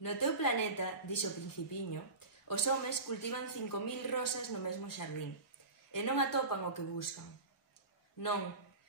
No teu planeta, dixo o principiño, os homes cultivan 5.000 rosas no mesmo xardín, e non atopan o que buscan. Non,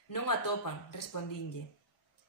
non atopan, respondinlle.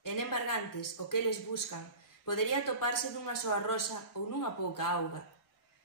En embargantes, o que eles buscan podería atoparse dunha soa rosa ou nunha pouca auga.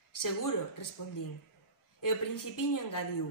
Seguro, respondín. E o principiño engadiu.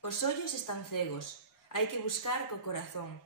Os ollos están cegos, hai que buscar co corazón.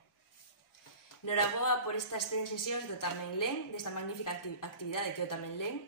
Noraboa por estas tres sesións do Tamén Len, desta magnífica actividade que o Tamén Len,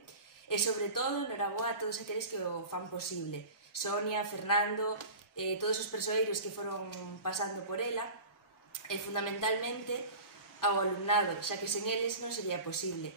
e sobre todo noraboa a todos aqueles que o fan posible. Sonia, Fernando, eh, todos os persoeiros que foron pasando por ela, e fundamentalmente ao alumnado, xa que sen eles non sería posible.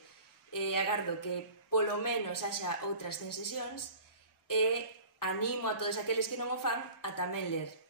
Eh, agardo que polo menos haxa outras 100 sesións e animo a todos aqueles que non o fan a tamén ler.